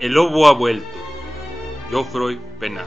El lobo ha vuelto. Geoffroy Penal.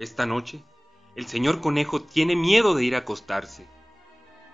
Esta noche, el señor conejo tiene miedo de ir a acostarse.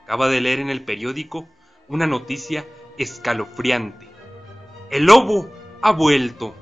Acaba de leer en el periódico una noticia escalofriante. El lobo ha vuelto.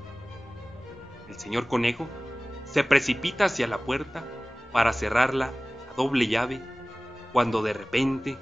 El señor conejo se precipita hacia la puerta para cerrarla a doble llave cuando de repente...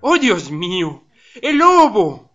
¡Oh Dios mío! ¡El lobo!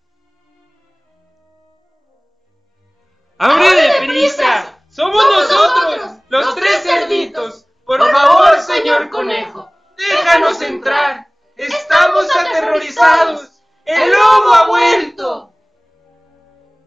¡Abre deprisa! ¡Somos nosotros, los tres cerditos! Por favor, señor conejo, déjanos entrar. Estamos aterrorizados. ¡El lobo ha vuelto!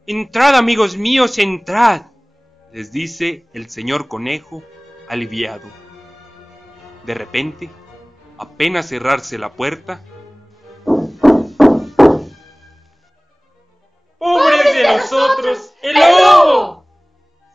Entrad, amigos míos, entrad, les dice el señor conejo, aliviado. De repente, apenas cerrarse la puerta, ¡Pobres de nosotros! ¡El lobo!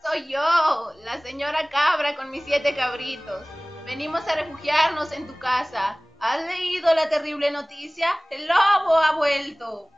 Soy yo, la señora cabra con mis siete cabritos. Venimos a refugiarnos en tu casa. ¿Has leído la terrible noticia? El lobo ha vuelto.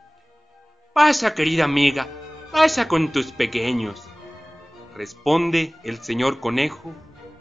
Pasa, querida amiga, pasa con tus pequeños, responde el señor conejo,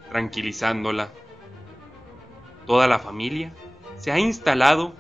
tranquilizándola. Toda la familia se ha instalado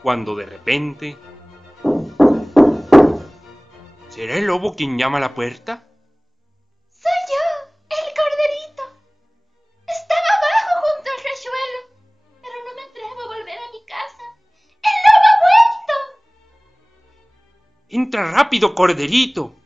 cuando de repente... ¿Será el lobo quien llama a la puerta? Soy yo, el corderito. Estaba abajo junto al rechuelo, pero no me atrevo a volver a mi casa. ¡El lobo ha vuelto! Entra rápido, corderito,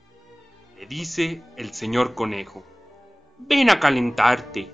dice el señor conejo. Ven a calentarte.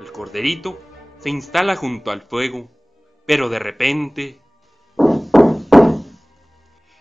El corderito se instala junto al fuego, pero de repente...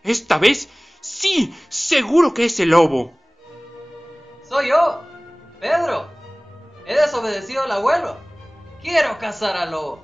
Esta vez sí, seguro que es el lobo. Soy yo, Pedro. He desobedecido al abuelo. Quiero cazar al lobo.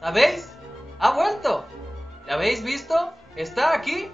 ¿Sabéis? Ha vuelto. ¿Le habéis visto? ¿Está aquí?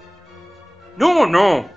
No, no,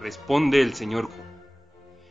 responde el señor.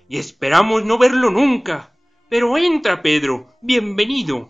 Y esperamos no verlo nunca. Pero entra, Pedro, bienvenido.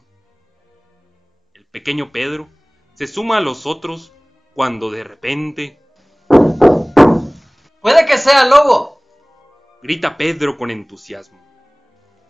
El pequeño Pedro se suma a los otros cuando de repente Puede que sea lobo. grita Pedro con entusiasmo.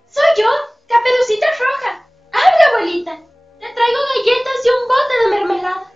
Soy yo, Caperucita Roja. Habla, abuelita. Te traigo galletas y un bote de mermelada.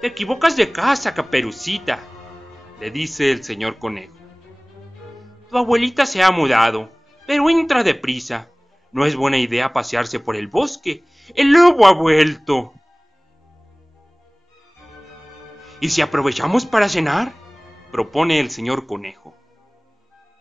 Te equivocas de casa, caperucita, le dice el señor conejo. Tu abuelita se ha mudado, pero entra deprisa. No es buena idea pasearse por el bosque. El lobo ha vuelto. ¿Y si aprovechamos para cenar? propone el señor conejo.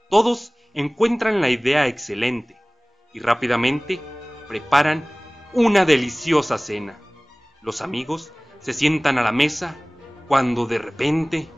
Todos encuentran la idea excelente y rápidamente preparan una deliciosa cena. Los amigos se sientan a la mesa cuando de repente...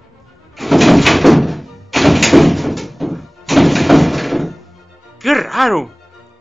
¡Qué raro!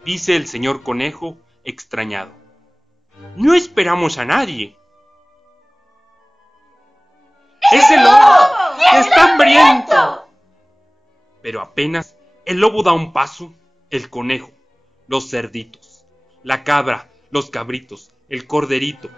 dice el señor conejo extrañado. No esperamos a nadie. ¡Es el lobo! ¡Está hambriento! Pero apenas el lobo da un paso, el conejo, los cerditos, la cabra, los cabritos, el corderito,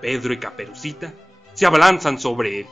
Pedro y Caperucita se abalanzan sobre él.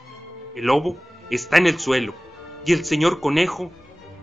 El lobo está en el suelo y el señor conejo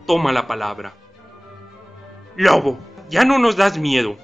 toma la palabra. Lobo, ya no nos das miedo.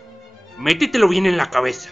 Métetelo bien en la cabeza.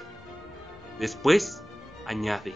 Después añade,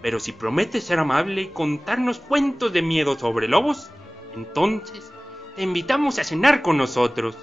pero si prometes ser amable y contarnos cuentos de miedo sobre lobos, entonces te invitamos a cenar con nosotros.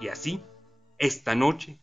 Y así, esta noche,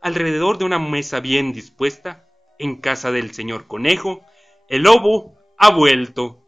alrededor de una mesa bien dispuesta, en casa del señor conejo, el lobo ha vuelto.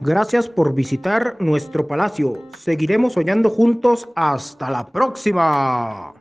Gracias por visitar nuestro palacio. Seguiremos soñando juntos. Hasta la próxima.